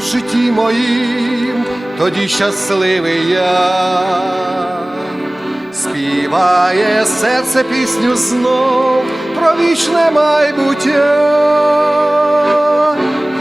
житті моїм, тоді щасливий я. Співає серце пісню знов про вічне майбуття,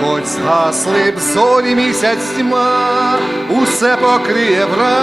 хоч згасли б зорі місяць тьма, усе покриє враз,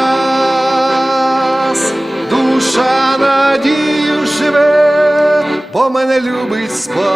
душа надію живе, бо мене любить спас,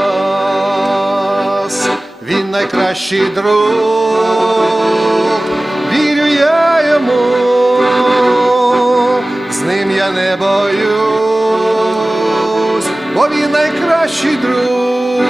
найкращий друг, вірю я йому з ним я не боюсь, бо він найкращий друг,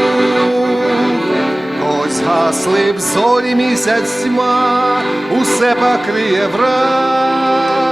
хоч згасли б зорі місяць тьма, усе покриє враз,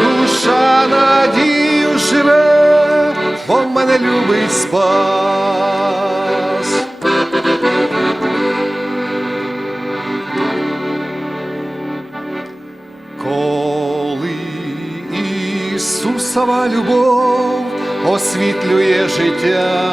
душа надію живе, бо мене любить спас. Коли Ісусова любов освітлює життя,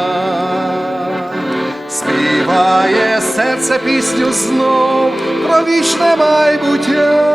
співає серце пісню знов про вічне майбуття,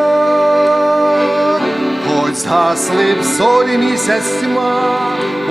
хоч згасли б зорі місяць тьма,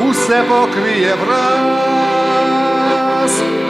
усе покриє враз,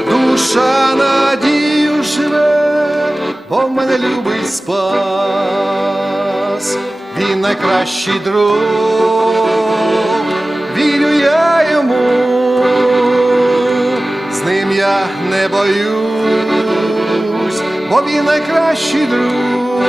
душа надію живе, бо в мене любить він найкращий друг, вірю я йому, з ним я не боюсь, бо він найкращий друг,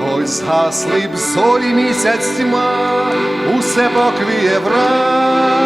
хоч згасли б зорі місяць тьма, усе покриє враз,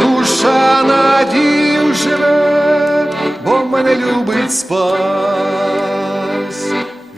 душа надію живе, бо мене любить спас,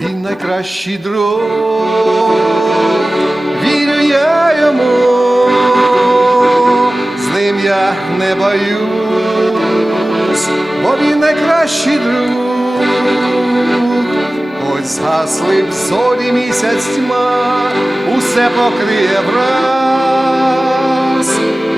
він найкращий друг, вірю я йому, з ним я не боюсь, бо він найкращий друг, хоч згасли б зорі місяць тьма, усе покриє враз,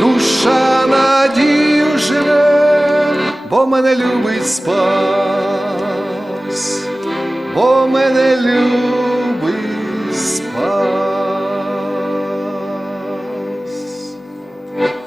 душа надію живе, бо мене любить спас, спас.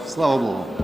Слава Богу.